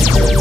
Thank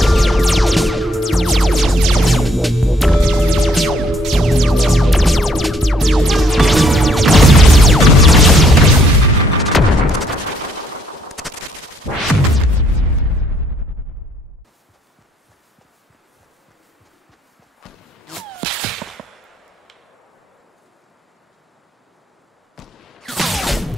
you.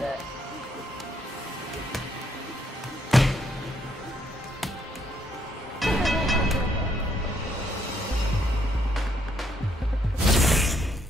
that.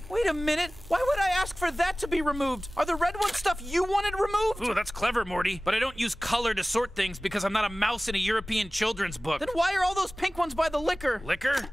Wait a minute. Why would I ask for that to be removed? Are the red ones stuff you wanted removed? Ooh, that's clever, Morty. But I don't use color to sort things because I'm not a mouse in a European children's book. Then why are all those pink ones by the liquor? Liquor?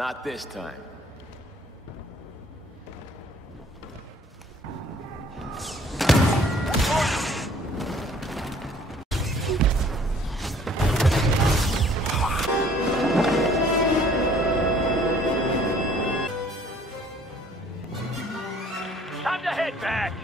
Not this time. Time to head back!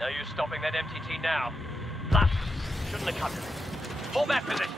No use stopping that MTT now. Last shouldn't have come. Hold that position.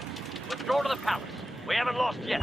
Withdraw to the palace. We haven't lost yet.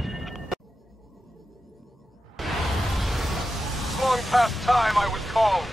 Long past time I was called.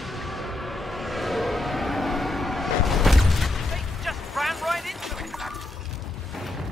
They just ran right into it.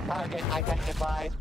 Target identified.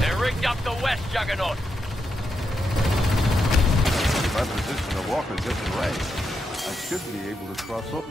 They're rigged up the west, Juggernaut. If I position a walker this way, I should be able to cross over.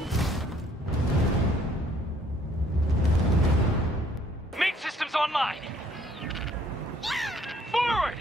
Main systems online. Forward!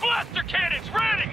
Blaster cannons ready!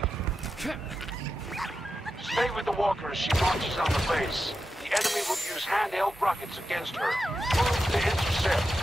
Stay with the walker as she launches on the base. The enemy will use handheld rockets against her. Move to intercept.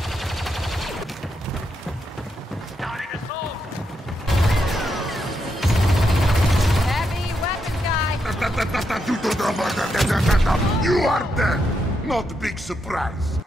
You are dead! Not a big surprise.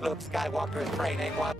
Luke Skywalker's training was...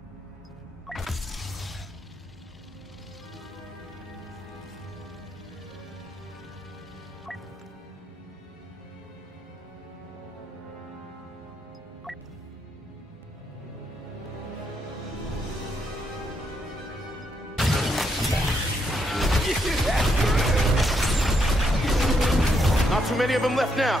Not too many of them left now.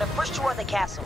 Now push toward the castle.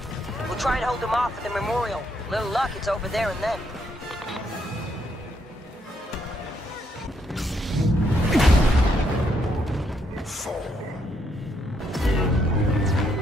We'll try and hold them off at the memorial. Little luck, it's over there and then.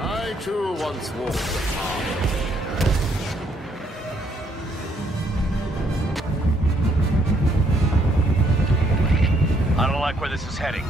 I too once walked the path. This is heading.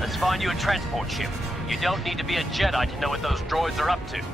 Let's find you a transport ship. You don't need to be a Jedi to know what those droids are up to.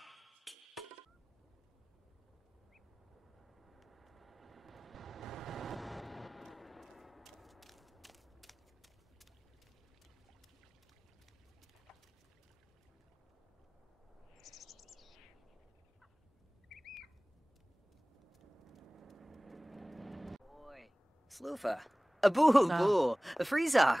Sloofa. A boo boo. A Freezok.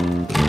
Thank you.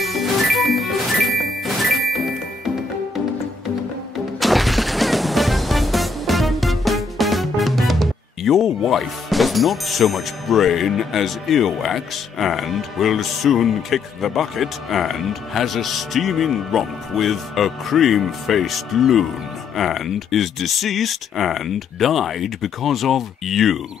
Your wife has not so much brain as earwax, and will soon kick the bucket, and has a steaming romp with a cream faced loon, and is deceased, and died because of you.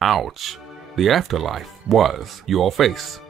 Ouch. The afterlife was your face.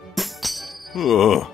Ugh.